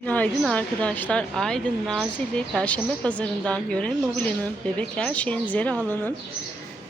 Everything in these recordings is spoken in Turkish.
Günaydın arkadaşlar. Aydın Nazilli Perşembe Pazarı'ndan Yören Mobilya'nın, Bebek Her Şeyin, Zera Halı'nın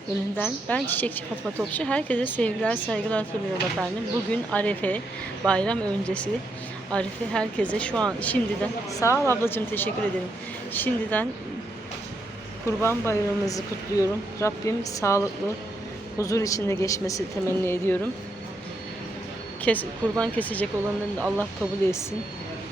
önünden ben Çiçekçi Fatma Topçu. Herkese sevgiler, saygılar sunuyorum efendim. Bugün Arefe, bayram öncesi. Arefe herkese şu an şimdiden, sağ ol ablacığım teşekkür ederim. Şimdiden Kurban Bayramımızı kutluyorum. Rabbim sağlıklı, huzur içinde geçmesi temenni ediyorum. Kes, kurban kesecek olanların da Allah kabul etsin.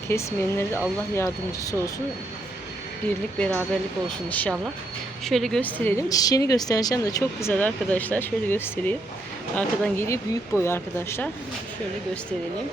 Kesmeyenlere de Allah yardımcısı olsun. Birlik, beraberlik olsun inşallah. Şöyle gösterelim. Çiçeğini göstereceğim de çok güzel arkadaşlar. Şöyle göstereyim. Arkadan geliyor. Büyük boy arkadaşlar. Şöyle gösterelim.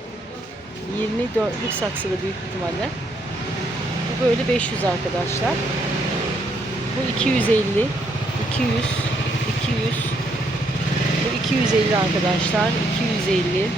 24'lük saksıda büyük ihtimalle. Bu böyle 500 arkadaşlar. Bu 250. 200. 200. Bu 250 arkadaşlar. 250.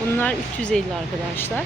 Bunlar 350 arkadaşlar.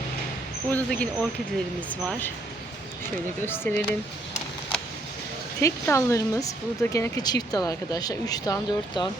Burada da yine orkidelerimiz var. Şöyle gösterelim. Tek dallarımız burada genellikle çift dal arkadaşlar. 3 dal, 4 dal.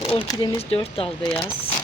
Bu orkidemiz 4 dal beyaz.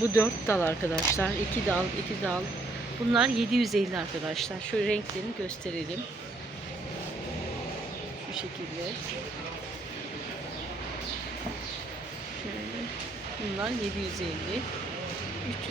Bu 4 dal arkadaşlar. 2 dal, 2 dal. Bunlar 750 arkadaşlar. Şöyle renklerini gösterelim. Şu şekilde. Şöyle. Bunlar 750.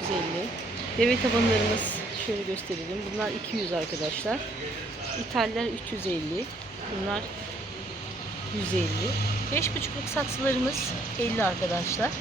350. Deve tabanlarımız şöyle gösterelim. Bunlar 200 arkadaşlar. İtalyalar 350. Bunlar 150. 5,5'luk saksılarımız 50 arkadaşlar.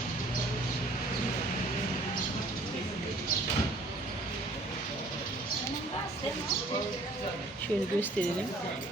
Şöyle gösterelim.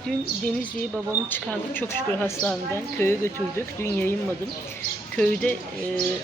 Dün Denizli'ye babamı çıkardık çok şükür hastaneden. Köye götürdük. Dün yayınmadım. Köyde e,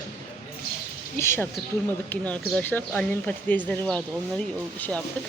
iş yaptık durmadık yine arkadaşlar. Annemin patatesleri vardı onları şey yaptık.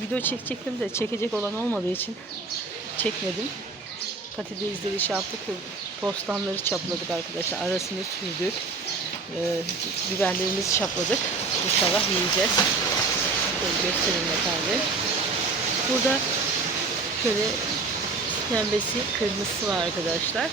Video çekecektim de çekecek olan olmadığı için çekmedim. Patatesleri şey yaptık. Postanları çapladık arkadaşlar. Arasını sürdük. Ee, biberlerimizi çapladık. İnşallah yiyeceğiz. Şöyle göstereyim efendim. Burada şöyle pembesi, kırmızısı var arkadaşlar.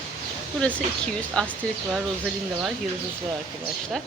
Burası 200. Asterik var, Rosalinda var, yıldız var arkadaşlar.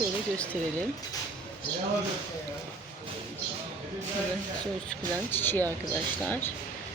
Şöyle gösterelim. Şöyle söz çıkılan çiçeği arkadaşlar.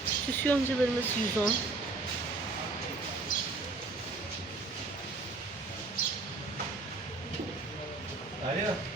Süs yoncalarımız 110.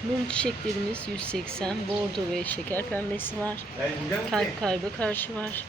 Mum çiçeklerimiz 180. Bordo ve şeker pembesi var. Kalp kalbe karşı var.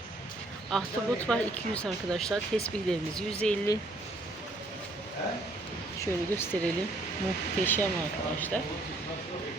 Ahtapot var 200 arkadaşlar. Tesbihlerimiz 150. Şöyle gösterelim. Muhteşem arkadaşlar.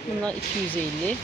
Bunlar 250.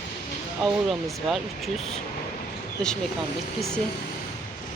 Aura'mız var 300. Dış mekan bitkisi.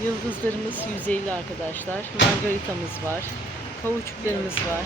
Yıldızlarımız 150 arkadaşlar. Margaritamız var. Kavuçuklarımız var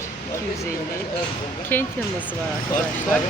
250. Kentyamız var arkadaşlar.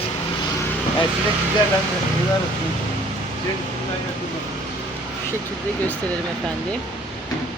Şu şekilde gösterelim efendim.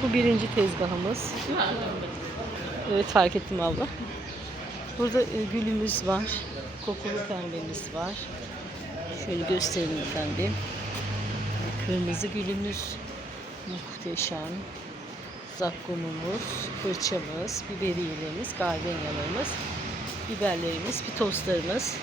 Bu birinci tezgahımız. Evet fark ettim abla. Burada e, gülümüz var. Kokulu pembemiz var. Şöyle gösterelim efendim. Kırmızı gülümüz. Muhteşem. Zakkumumuz, fırçamız, biberiyelerimiz, gardenyalarımız, biberlerimiz, pitoslarımız,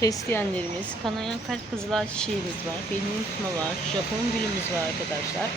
fesleğenlerimiz, kanayan kalp kızılar çiçeğimiz var, benim unutma var, Japon gülümüz var arkadaşlar.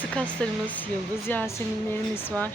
Sıkaslarımız, yıldız yaseminlerimiz var.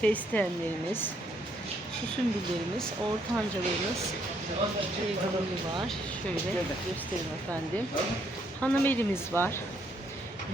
Fesleğenlerimiz, süsümbüllerimiz, ortancalarımız, evliliği var. Şöyle göstereyim efendim. Hanamelimiz var.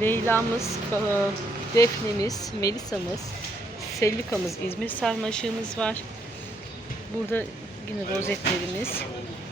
Leyla'mız, e, Defne'miz, Melisa'mız, Sellika'mız, İzmir sarmaşığımız var. Burada yine rozetlerimiz,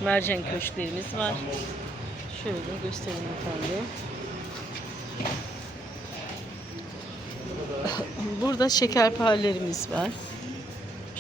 mercan köşklerimiz var. Şöyle göstereyim efendim. Burada şekerparelerimiz var.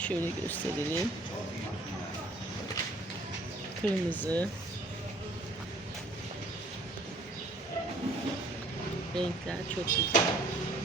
Şöyle gösterelim. Kırmızı. Renkler çok güzel.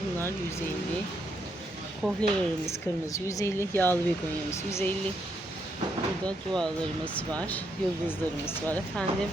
Bunlar 150. Kohlerarımız kırmızı 150. Yağlı begonyamız 150. Burada dualarımız var. Yıldızlarımız var efendim.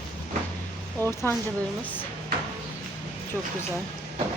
Ortancalarımız çok güzel.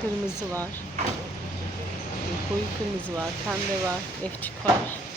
Kırmızı var. Koyu kırmızı var. Pembe var. Efçik var.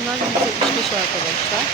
Bunlar 175 arkadaşlar.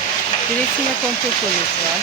Direksiyon komple konusu var.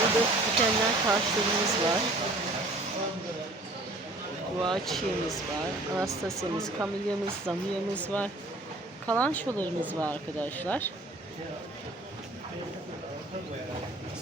Burada dikenler karşılığımız var. Guaçiyemiz var. Anastasiyamız, kamilyamız, zamiyamız var. Kalançolarımız var arkadaşlar.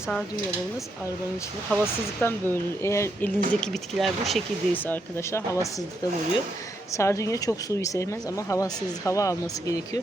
Sardunyalarımız arabanın içinde. Havasızlıktan böyle eğer elinizdeki bitkiler bu şekildeyse arkadaşlar havasızlıktan oluyor. Sardunya çok suyu sevmez ama havasız hava alması gerekiyor.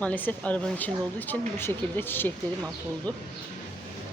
Maalesef arabanın içinde olduğu için bu şekilde çiçekleri mahvoldu.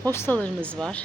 Hostalarımız var.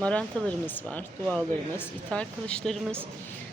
Marantalarımız var. Dualarımız, ithal kılıçlarımız,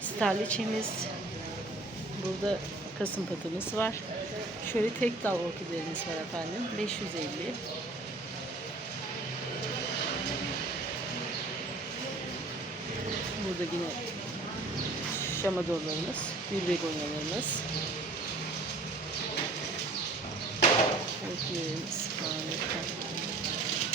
starliçemiz. Burada kasım patımız var. Şöyle tek dal orkidelerimiz var efendim. 550. Burada yine şamadorlarımız, gül begonyalarımız.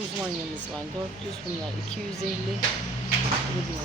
Uzmanyamız var. 400 bunlar 250. Burada.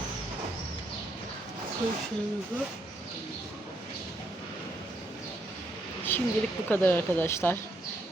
Şimdilik bu kadar arkadaşlar.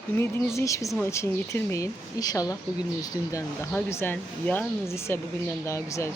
Ümidinizi hiçbir zaman için yitirmeyin. İnşallah bugününüz dünden daha güzel, yarınınız ise bugünden daha güzel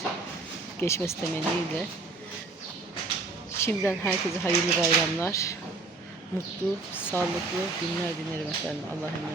geçmesi temenniyle. Şimdiden herkese hayırlı bayramlar, mutlu, sağlıklı günler dilerim efendim. Allah'a emanet.